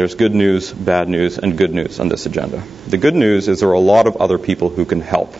There's good news, bad news, and good news on this agenda. The good news is there are a lot of other people who can help.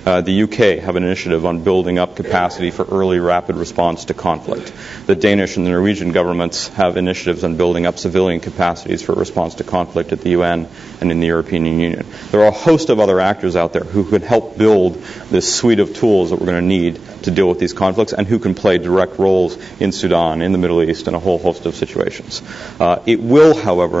Uh, the UK have an initiative on building up capacity for early rapid response to conflict. The Danish and the Norwegian governments have initiatives on building up civilian capacities for response to conflict at the UN and in the European Union. There are a host of other actors out there who can help build this suite of tools that we're going to need to deal with these conflicts and who can play direct roles in Sudan, in the Middle East, and a whole host of situations. Uh, it will, however,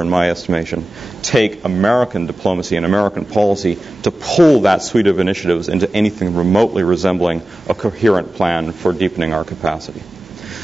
in my estimation, take American diplomacy and American policy to pull that suite of initiatives into anything remotely resembling a coherent plan for deepening our capacity.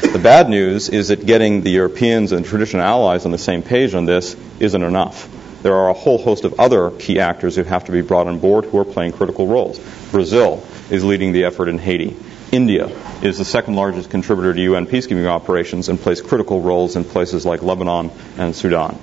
The bad news is that getting the Europeans and traditional allies on the same page on this isn't enough. There are a whole host of other key actors who have to be brought on board who are playing critical roles. Brazil is leading the effort in Haiti. India is the second largest contributor to UN peacekeeping operations and plays critical roles in places like Lebanon and Sudan.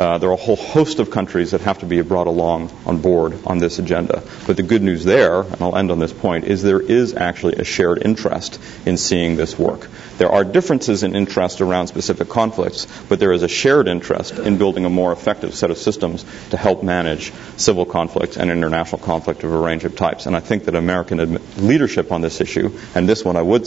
Uh, there are a whole host of countries that have to be brought along on board on this agenda. But the good news there, and I'll end on this point, is there is actually a shared interest in seeing this work. There are differences in interest around specific conflicts, but there is a shared interest in building a more effective set of systems to help manage civil conflict and international conflict of a range of types. And I think that American leadership on this issue, and this one I would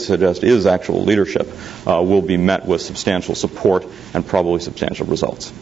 suggest is actual leadership, uh, will be met with substantial support and probably substantial results.